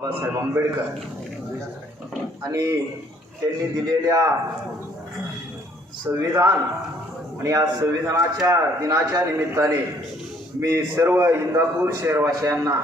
बाबासाहेब आंबेडकर. आणि त्यांनी दिलेल्या संविधान आणि या संविधानाच्या दिनाच्या निमित्ताने मी सर्व इंदापूर शहरवासियांना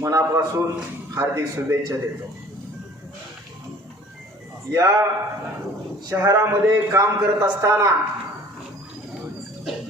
मनापासून हार्दिक शुभेच्छा देतो. या शहरामध्ये काम करत असताना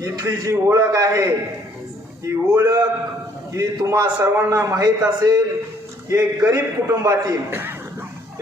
इथली जी ओळख आहे ती ओळख ही तुम्हा सर्वांना माहीत असेल की एक गरीब कुटुंबातील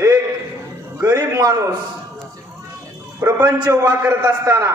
एक गरीब माणूस प्रपंच उभा करत असताना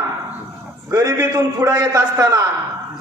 गरिबीतून पुढे येत असताना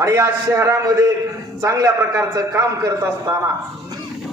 आणि या शहरामध्ये चांगल्या प्रकारचं काम करत असताना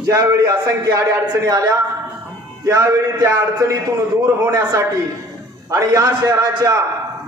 ज्यावेळी असंख्य अडीअडचणी आल्या त्यावेळी त्या अडचणीतून दूर होण्यासाठी आणि या शहराच्या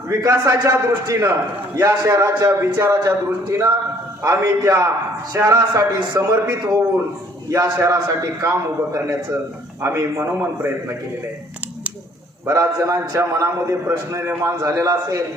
विकासाच्या दृष्टीनं या शहराच्या विचाराच्या दृष्टीनं आम्ही त्या शहरासाठी समर्पित होऊन या शहरासाठी काम उभं करण्याचं आम्ही मनोमन प्रयत्न केलेले आहे. बऱ्याच जणांच्या मनामध्ये प्रश्न निर्माण झालेला असेल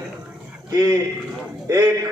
की एक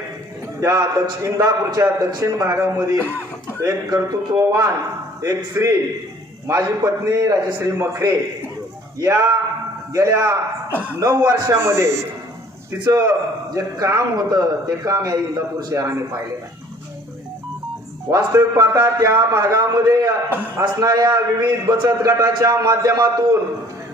त्या दक्ष इंदापूरच्या दक्षिण भागामधील एक कर्तृत्ववान एक स्त्री माझी पत्नी राजश्री मखरे या गेल्या नऊ वर्षामध्ये तिचं जे काम होतं ते काम या इंदापूर शहराने पाहिलेलं नाही वास्तविक पाहता त्या भागामध्ये असणाऱ्या विविध बचत गटाच्या माध्यमातून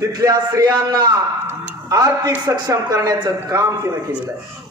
तिथल्या स्त्रियांना आर्थिक सक्षम करण्याचं काम तिनं केलेलं आहे.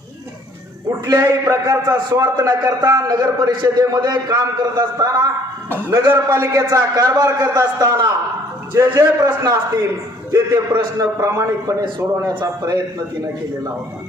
कुठल्याही प्रकारचा स्वार्थ न करता नगर परिषदेमध्ये काम करत असताना नगरपालिकेचा कारभार करत असताना जे जे प्रश्न असतील ते ते प्रश्न प्रामाणिकपणे सोडवण्याचा प्रयत्न तिनं केलेला होता.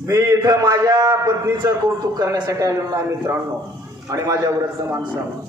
मी इथं माझ्या पत्नीचं कौतुक करण्यासाठी आलेलो नाही मित्रांनो आणि माझ्या वृद्ध माणसांनो.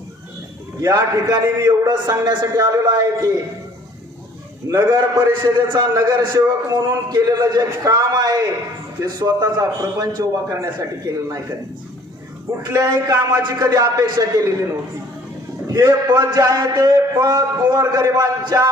या ठिकाणी मी एवढंच सांगण्यासाठी आलेलो आहे की नगर परिषदेचा नगरसेवक म्हणून केलेलं जे काम आहे ते स्वतःचा प्रपंच उभा करण्यासाठी केलेलं नाही कधी. कुठल्याही कामाची कधी अपेक्षा केलेली नव्हती. हे पद जे आहे ते पद गोरगरिबांच्या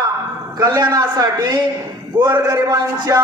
कल्याणासाठी गोरगरिबांच्या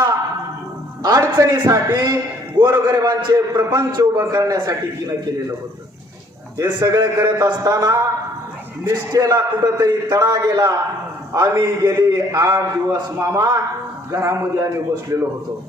अडचणीसाठी गोरगरिबांचे प्रपंच उभं करण्यासाठी तिनं केलेलं होतं. हे सगळं करत असताना निष्ठेला कुठंतरी तडा गेला. आम्ही गेली आठ दिवस मामा घरामध्ये आम्ही बसलेलो होतो.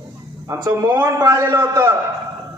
आमचं मौन पाळलेलं होतं.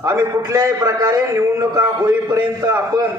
आम्ही कुठल्याही प्रकारे निवडणुका होईपर्यंत आपण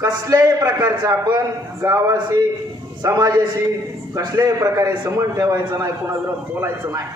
कसल्याही प्रकारचं आपण गावाशी समाजाशी कसल्याही प्रकारे समन ठेवायचं नाही कोणाविरोधात बोलायचं नाही.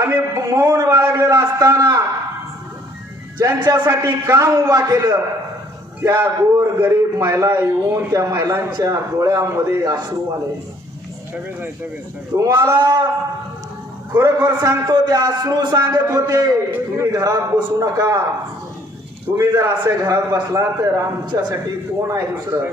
आम्ही मौन बाळगलेलं असताना ज्यांच्यासाठी काम उभा केलं त्या गोर गरीब महिला येऊन त्या महिलांच्या डोळ्यामध्ये अश्रू आले. तुम्हाला खरोखर सांगतो ते अश्रू सांगत होते तुम्ही घरात बसू नका. तुम्ही जर असे घरात बसला तर आमच्यासाठी कोण आहे दुसरं?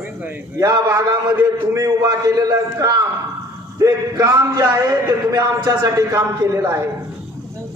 या भागामध्ये तुम्ही उभा केलेलं काम ते काम जे आहे ते तुम्ही आमच्यासाठी काम केलेलं आहे.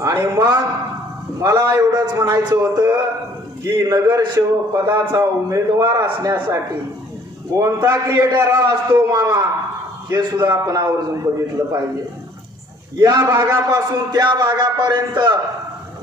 आणि मग मला एवढंच म्हणायचं होतं की नगरसेवक पदाचा उमेदवार असण्यासाठी कोणता क्रिएटर असतो मामा हे सुद्धा आपण आवर्जून बघितलं पाहिजे. या भागापासून त्या भागापर्यंत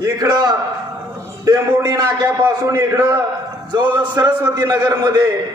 इकडं टेंबुर्णी नाक्यापासून इकडं जवळजवळ सरस्वती नगरमध्ये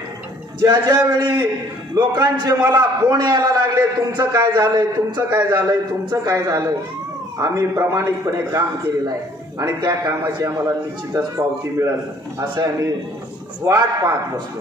ज्या ज्या वेळी लोकांचे मला फोन यायला लागले तुमचं काय झालंय तुमचं काय झालंय तुमचं काय झालंय? आम्ही प्रामाणिकपणे काम केलेलं आहे. आणि त्या कामाची आम्हाला निश्चितच पावती मिळेल. असं आम्ही वाट पाहत बसलो.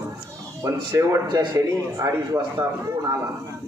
पण शेवटच्या क्षणी अडीच वाजता फोन आला.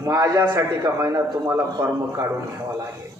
माझ्यासाठी का होईना तुम्हाला फॉर्म काढून घ्यावा लागेल.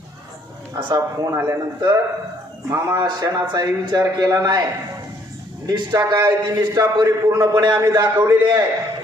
असा फोन आल्यानंतर मामा क्षणाचाही विचार केला नाही. निष्ठा काय? ती निष्ठा परिपूर्णपणे आम्ही दाखवलेली आहे.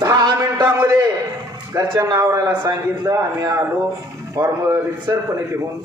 दहा मिनिटामध्ये घरच्यांना आवरायला सांगितलं. आम्ही आलो. फॉर्म रितसरपणे लिहून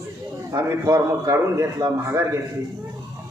आम्ही फॉर्म काढून घेतला महागार घेतली.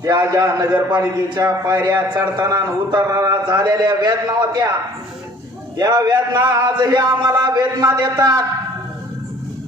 त्या ज्या नगरपालिकेच्या पायऱ्या चढताना आणि उतरणारा झालेल्या वेदना होत्या. त्या वेदना आजही आम्हाला वेदना देतात.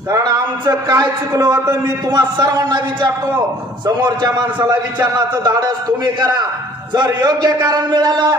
कारण आमचं काय चुकलं होतं मी तुम्हा सर्वांना विचारतो. समोरच्या माणसाला विचारण्याचं धाडस तुम्ही करा. जर योग्य कारण मिळालं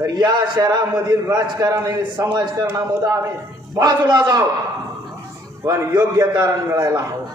तर या शहरामधील राजकारण आणि समाजकारणामध्ये आम्ही बाजूला जाऊ. पण योग्य कारण मिळायला हवं.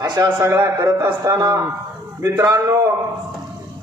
अशा सगळ्या करत असताना मित्रांनो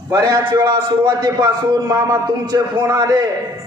बऱ्याच वेळा सुरुवातीपासून मामा तुमचे फोन आले.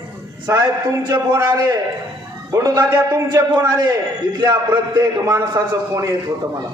साहेब तुमचे फोन आले. म्हणून तात्या तुमचे फोन आले. इथल्या प्रत्येक माणसाचं फोन येत होतं मला.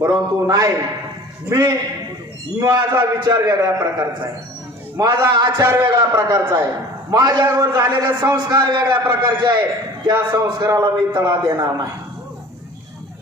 परंतु नाही मी माझा विचार वेगळ्या प्रकारचा आहे. माझा आचार वेगळ्या प्रकारचा आहे. माझ्यावर झालेले संस्कार वेगळ्या प्रकारचे आहे. त्या संस्काराला मी तळा देणार नाही.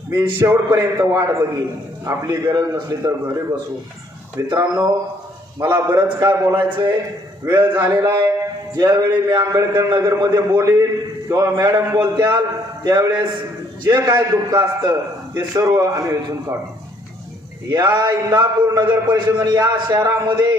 मी शेवटपर्यंत वाट बघीन. आपली गरज नसली तर घरी बसू. मित्रांनो मला बरंच काय बोलायचं आहे वेळ झालेला आहे. ज्यावेळी मी आंबेडकर नगरमध्ये बोलीन किंवा मॅडम बोलत्याल त्यावेळेस जे काय दुःख असतं ते सर्व आम्ही वेचून काढू. या इंदापूर नगर परिषद आणि या शहरामध्ये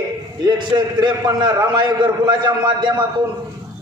एकशे त्रेपन्न रामायण घरकुलाच्या माध्यमातून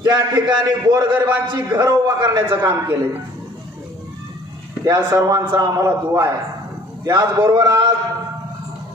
त्या ठिकाणी गोरगरिबांची घर उभा करण्याचं काम केले त्या सर्वांचा आम्हाला दुवा आहे. त्याचबरोबर आज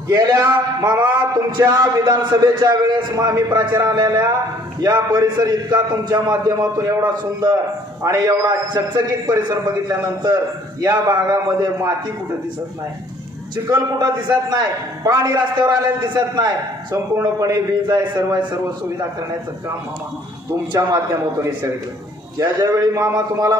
गेल्या मामा तुमच्या विधानसभेच्या वेळेस मामी आम्ही प्रचारालेल्या या परिसर इतका तुमच्या माध्यमातून एवढा सुंदर आणि एवढा चकचकीत परिसर बघितल्यानंतर या भागामध्ये माती कुठं दिसत नाही चिखल कुठं दिसत नाही पाणी रस्त्यावर आलेलं दिसत नाही. संपूर्णपणे वीज आहे सर्व आहे सर्व सुविधा करण्याचं काम मामा तुमच्या माध्यमातून हे सगळं. ज्या ज्यावेळी मामा तुम्हाला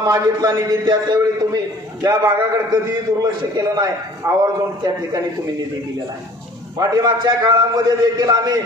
मागितला निधी त्या त्यावेळी तुम्ही त्या भागाकडे कधीही दुर्लक्ष केलं नाही. आवर्जून त्या ठिकाणी तुम्ही निधी दिलेला आहे. पाठीमागच्या काळामध्ये देखील आम्ही